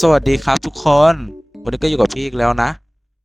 สวัสดีครับทุกคน วันนี้ก็อยู่กับพี่อีกแล้วนะ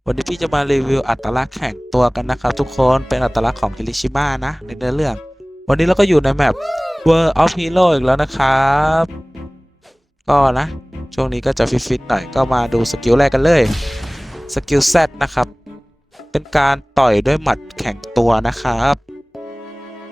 วันนี้พี่จะมารีวิวอัตลักษณ์แข่งตัวกันนะครับทุกคนเป็นอัตลักษณ์ของฮิริชิมะนะในเนื้อเรื่อง วันนี้เราก็อยู่ในแมป World of Hero อีกแล้วนะครับ ก็นะ ช่วงนี้ก็จะฟิตๆหน่อยก็มาดูสกิลแรกกันเลยสกิล Z นะครับ เป็นการต่อยด้วยหมัดแข่งตัวนะครับ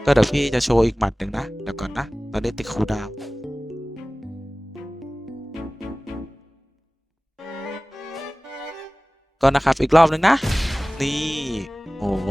ก็เดี๋ยวพี่จะโชว์อีกหมัดหนึ่งนะเดี๋ยวก่อนนะ ตอนนี้ติดคูดาว ก็นะครับอีกรอบนึงนะ นี่ โอ้โห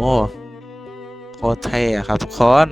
โคตรเท่อะครับทุกคน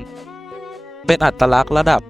เป็นอัตลักษณ์ระดับ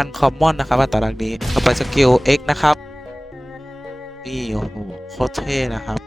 uncommon นนะครับอัตลักษณ์นี้ต่อไปสกิล X นะครับ นี่โอ้โหโคตรเท่นะครับ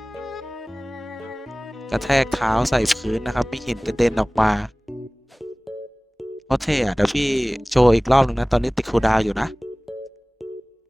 กระแทกเท้าใส่พื้นนะครับ มีหินกระเด็นออกมาโคตรเท่อะเดี๋ยวพี่โชว์อีกรอบหนึ่งนะ ตอนนี้ติดคูดาวอยู่นะ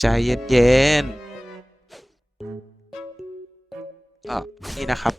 ใจเย็นๆ ก็นี่นะครับ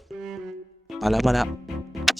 มาแล้วมาแล้ว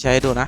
ใช้ดูนะ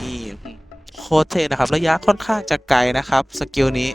นี่โคตรเท่นะครับ ระยะค่อนข้างจะไกลนะครับ สกิลนี้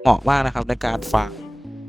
เหมาะมากนะครับในการฝาก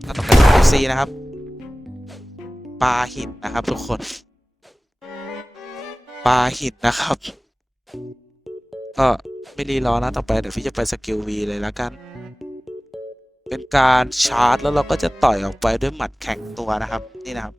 ถ้าต่อไปสกิลซีนะครับปลาหินนะครับ ทุกคนปลาหินนะครับ ก็ไม่รีรอนะต่อไปเดี๋ยวพี่จะไปสกิลวีเลยแล้วกัน เป็นการชาร์จ แล้วเราก็จะต่อยออกไปด้วยหมัดแข็งตัวนะครับ นี่นะครับ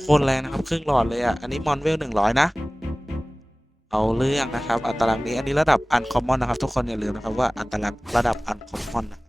โคตรแรงนะครับ ครึ่งหลอดเลยอะ อันนี้มอนเวลหนึ่งร้อยนะ เอาเรื่องนะครับ อัตลักษณ์นี้อันนี้ระดับอันคอมมอนนะครับ ทุกคนอย่าลืมนะครับว่าอัตลักษณ์ระดับอันคอมมอนนะ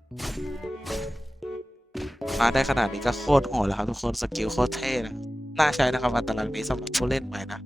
มาได้ขนาดนี้ก็โคตรโหดแล้วครับทุกคนสกิลโคตรเท่นะน่าใช้นะครับอัตลักษณ์นี้สำหรับผู้เล่นใหม่นะ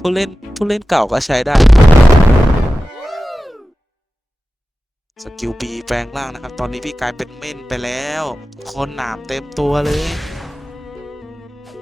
ผู้เล่นผู้เล่นเก่าก็ใช้ได้ สกิลบีแปลงร่างนะครับ ตอนนี้พี่กลายเป็นเม่นไปแล้ว คนหนามเต็มตัวเลย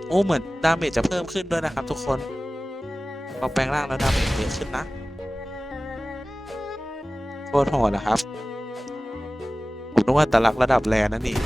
โอ้เหมือนดาเมจจะเพิ่มขึ้นด้วยนะครับ ทุกคนพอแปลงร่างแล้วดาเมจเยอะขึ้นนะโคตรโหดนะครับผมนึกว่าอัตลักษณ์ระดับแรนั่นนี่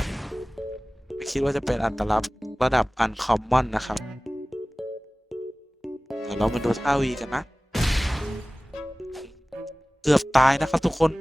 ไม่คิดว่าจะเป็นอัตลักษณ์ระดับอันคอมมอนนะครับเดี๋ยวเรามาดูท่าวีกันนะ เกือบตายนะครับทุกคน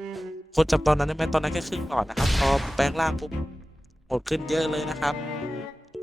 คนจำตอนนั้นได้ไหมตอนนั้นแค่ครึ่งหลอดนะครับ พอแปลงร่างปุ๊บหมดขึ้นเยอะเลยนะครับ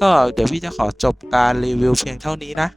ก็เดี๋ยวพี่จะขอจบการรีวิวเพียงเท่านี้นะ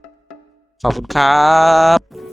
ขอบคุณครับ